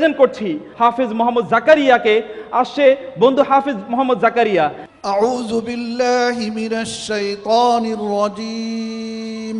প্রেজেন্ট করছি হাফিজ মোহাম্মদ জাকারিয়াকে আসছে বন্ধু হাফিজ মোহাম্মদ জাকারিয়া أعوذ بالله من الشيطان الرجيم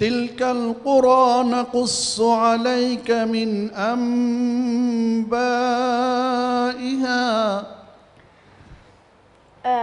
تلك القرى نقص عليك من أنبائها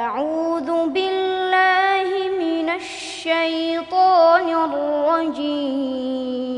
أعوذ بالله من الشيطان الرجيم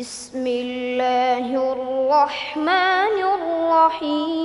بسم الله الرحمن الرحيم.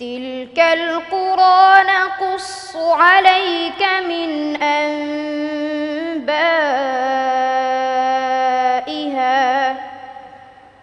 تلك القرى نقص عليك من أنبائها.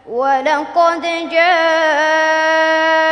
ولقد جاءتهم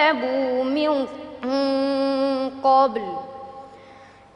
كذبوا من قبل.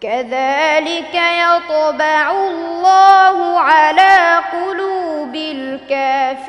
كذلك يطبع الله على قلوب الكافرين.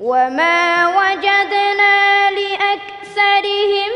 وما وجدنا لأكثرهم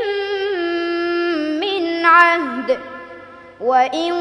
من عهد. وإن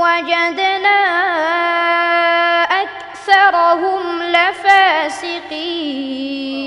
وجدنا لفاسقين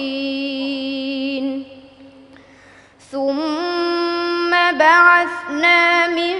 ثم بعثنا من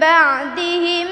بعدهم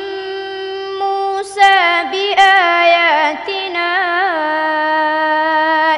موسى بآياتنا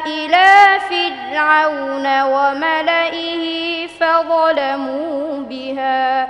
إلى فرعون وملئه فظلموا بها.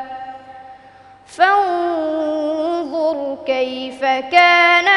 فانظر كيف كان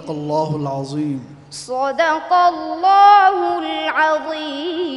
صدق الله العظيم صدق الله العظيم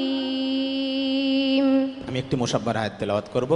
আমি একটি মুসাব্বার আয়াত তেলাওয়াত করব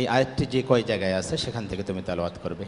এই আয়াতটি যে কয় জায়গায় আছে সেখান থেকে তুমি তেলাওয়াত করবে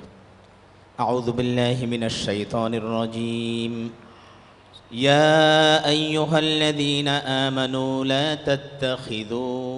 أعوذ بالله من الشيطان الرجيم يا أيها الذين آمنوا لا تتخذوا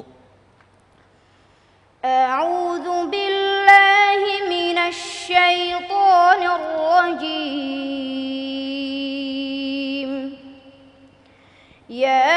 أعوذ بالله من الشيطان الرجيم. يا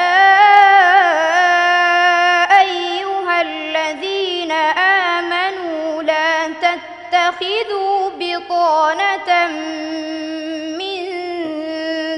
أيها الذين آمنوا لا تتخذوا بطانة من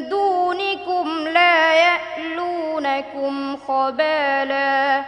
دونكم لا يألونكم خبالا.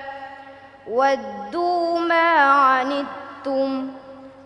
ودوا ما عنتم.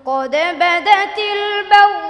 قد بدت البغضاء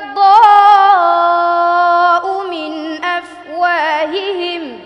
من أفواههم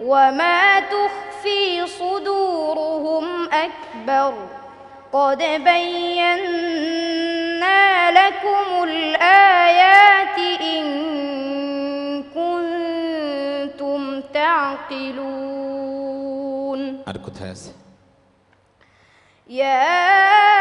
وما تخفي صدورهم أكبر قد بينا لكم الآيات إن كنتم تعقلون. يا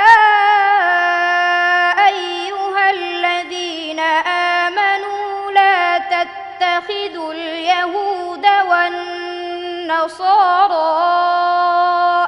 تتخذوا اليهود والنصارى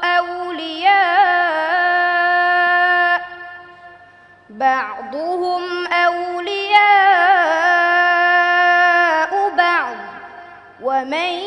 أولياء. بعضهم أولياء بعض. ومن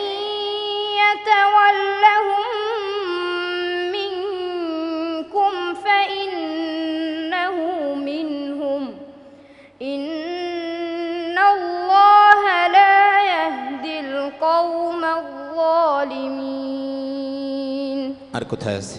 আর কোথায় আছে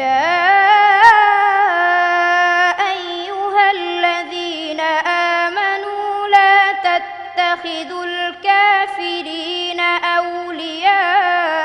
يا أيها الذين آمنوا لا تتخذوا الكافرين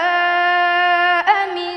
أولياء من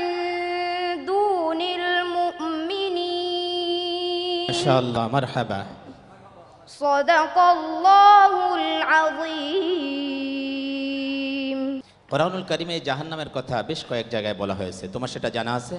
دون المؤمنين মাশাআল্লাহ মারহাবা صدق الله العظيم কোরআনুল কারিমে জাহান্নামের কথা বেশ কয়েক জায়গায় বলা হয়েছে তোমার সেটা জানা আছে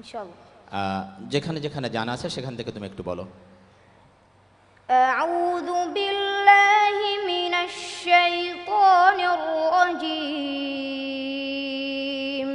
إن شاء الله আহ, যেখানে যেখানে জানা আছে সেখান থেকে তুমি একটু বলো أعوذ بالله من الشيطان الرجيم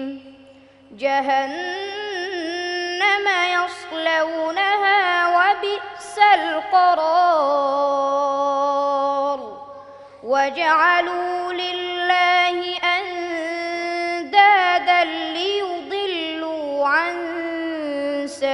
جهنم يصلونها وبئس القرار وجعلوا لله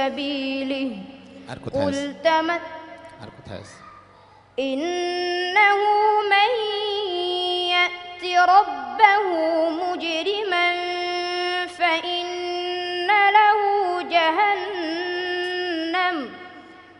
سبيله. قل تمت إنه من يأت ربه مجرما فإن له جهنم.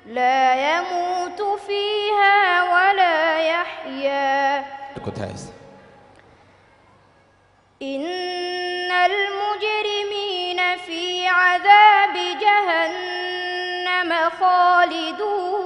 لا يموت فيها ولا يحيا. إن المجرم خالدون.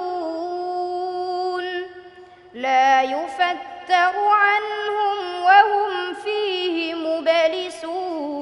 لا يفتر عنهم وهم فيه مبلسون.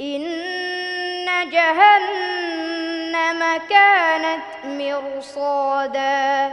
إن جهنم كانت مرصادا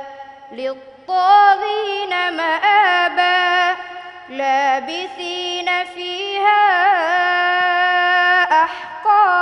للطاغين مآبا لابثين فيها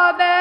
হবে।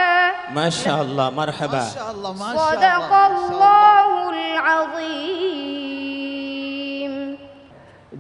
মাশাআল্লাহ মারহাবা। মাশাআল্লাহ সাদাকাল্লাহুল আযীম।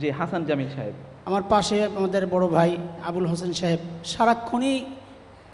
জি হাসান জামিল সাহেব। আমার পাশে আমাদের বড় ভাই আবুল হোসেন সাহেব সারাক্ষণই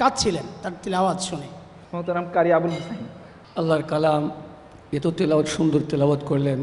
কাঁদছিলেন তার তিলাওয়াত শুনে। মোহতারাম কারি আবুল হোসেন। আল্লাহর কালাম এত তেলাওয়াত সুন্দর তেলাওয়াত করলেন।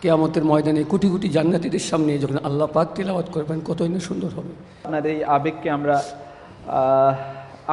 কেয়ামতের ময়দানে কোটি কোটি জান্নাতিদের সামনে যখন আল্লাহ পাক তেলাওয়াত করবেন কতই না সুন্দর হবে। আপনাদের এই আবেগকে আমরা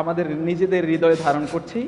আমাদের নিজেদের হৃদয়ে ধারণ করছি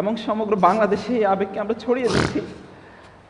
এবং সমগ্র বাংলাদেশে এই আবেগকে আমরা ছড়িয়ে দিচ্ছি।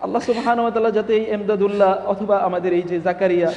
আল্লাহ সুবাহানুতাল্লাহ যাতে এই এমদাদুল্লাহ অথবা আমাদের এই যে জাকারিয়া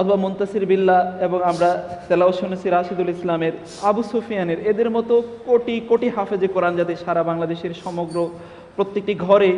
অথবা মুন্তাসির বিল্লাহ এবং আমরা তেলাও শুনেছি রাশিদুল ইসলামের আবু সুফিয়ানের এদের মতো কোটি কোটি হাফেজে কোরআন যাতে সারা বাংলাদেশের সমগ্র প্রত্যেকটি ঘরে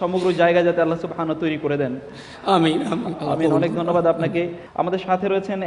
সমগ্র জায়গা যাতে আল্লাহ সুবহানাহু তৈরি করে দেন। আমি অনেক ধন্যবাদ আপনাকে। আমাদের সাথে রয়েছেন